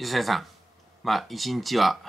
伊勢さんまあ一日は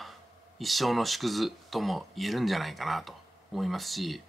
一生の縮図とも言えるんじゃないかなと思いますし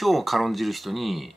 今日を軽んじる人に、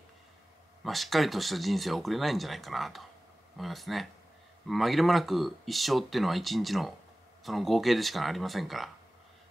まあ、しっかりとした人生を送れないんじゃないかなと思いますね。紛れもなく一生っていうのは一日のその合計でしかありませんから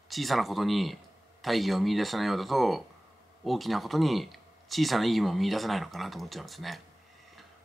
小さなことに大義を見出せないようだと大きなことに小さな意義も見出せないのかなと思っちゃいますね、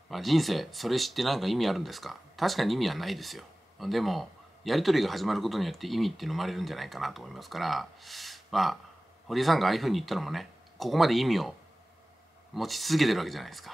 まあ、人生それ知って何か意味あるんですか？確かに意味はないですよ。でもやり取りが始まることによって意味っていうの生まれるんじゃないかなと思いますからまあ堀江さんがああいうふうに言ったのもねここまで意味を持ち続けてるわけじゃないですか、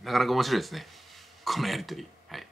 うん、なかなか面白いですね。このやり取り。はい。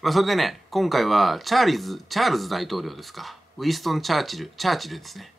まあそれでね今回はチャーリーズチャールズ大統領ですか。ウィストン・チャーチルチャーチルですね。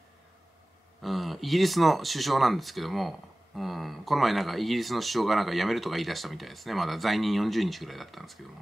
うん、イギリスの首相なんですけども、うん、この前なんかイギリスの首相がなんか辞めるとか言い出したみたいですね。まだ在任40日ぐらいだったんですけども、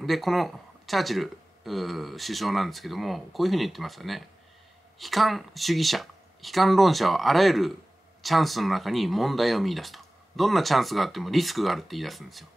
うん、でこのチャーチル首相なんですけどもこういうふうに言ってますよね。悲観主義者悲観論者はあらゆるチャンスの中に問題を見出すと。どんなチャンスがあってもリスクがあるって言い出すんですよ。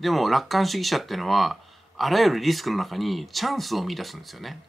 でも楽観主義者っていうのはあらゆるリスクの中にチャンスを見出すんですよね。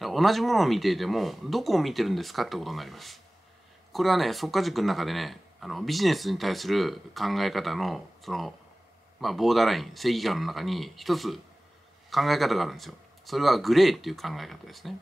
同じものを見ていてもどこを見てるんですかってことになります。これはね速稼塾の中でねあのビジネスに対する考え方のその、まあ、ボーダーライン正義感の中に一つ考え方があるんですよ。それはグレーっていう考え方ですね。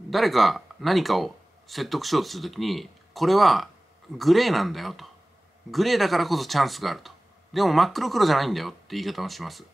誰か何かを説得しようとするときにこれはグレーなんだよと。グレーだからこそチャンスがあると。でも真っ黒黒じゃないんだよって言い方をします。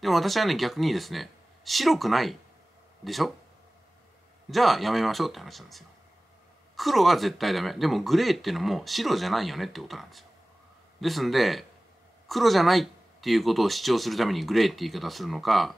でも私はね逆にですね白くないでしょ？じゃあやめましょうって話なんですよ。黒は絶対ダメ。でもグレーっていうのも白じゃないよねってことなんですよ。ですんで黒じゃないっていうことを主張するためにグレーって言い方するのか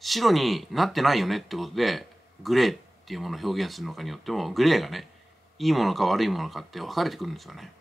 白になってないよねってことでグレーっていうものを表現するのかによってもグレーがねいいものか悪いものかって分かれてくるんですよね、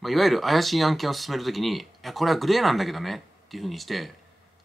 まあ、いわゆる怪しい案件を進めるときにいやこれはグレーなんだけどねっていうふうにして、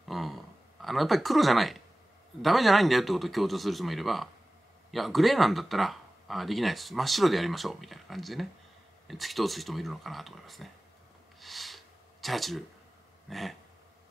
うん、あのやっぱり黒じゃない。ダメじゃないんだよってことを強調する人もいればいやグレーなんだったらあできないです。真っ白でやりましょうみたいな感じでね突き通す人もいるのかなと思いますね。チャーチル。ね。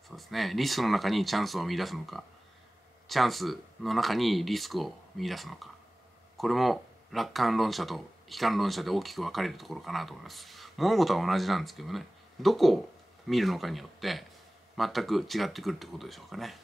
そうですね。リスクの中にチャンスを見出すのか。チャンスの中にリスクを見出すのか。これも楽観論者と悲観論者で大きく分かれるところかなと思います。物事は同じなんですけどね。どこを見るのかによって全く違ってくるってことでしょうかね、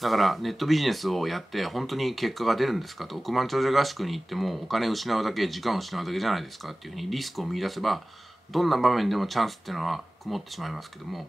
だからネットビジネスをやって本当に結果が出るんですかと。億万長者合宿に行ってもお金を失うだけ時間を失うだけじゃないですかっていうふうにリスクを見出せばどんな場面でもチャンスっていうのは曇ってしまいますけども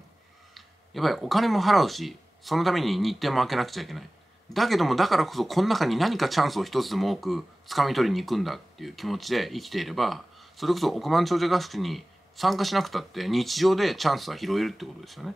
やっぱりお金も払うしそのために日程も開けなくちゃいけない。だけどもだからこそこの中に何かチャンスを一つでも多く掴み取りに行くんだっていう気持ちで生きていればそれこそ億万長者合宿に参加しなくたって日常でチャンスは拾えるってことですよね。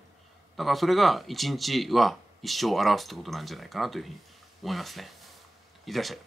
だからそれが一日は一生を表すってことなんじゃないかなというふうに思いますね。いってらっしゃい。